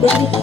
Go.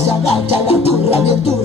se la quiere poner?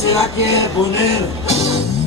Se la quiere poner?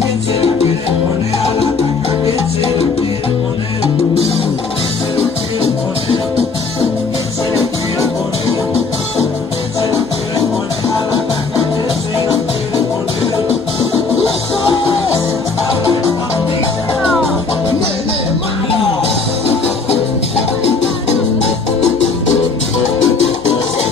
¿Quién se la quiere poner a la tanga? ¿Quién se la quiere poner?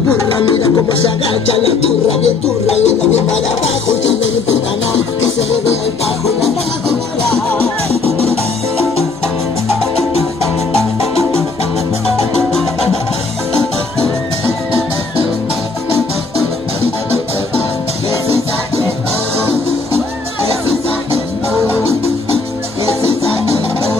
Burra, mira cómo se agacha la turra, bien turra y ella bien para abajo, ya no le importa nada, que se le vea el bajo, la baja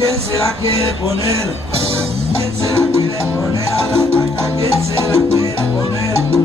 ¿Quién se la quiere poner? ¿Quién se la quiere poner a la taca? ¿Quién se la quiere poner?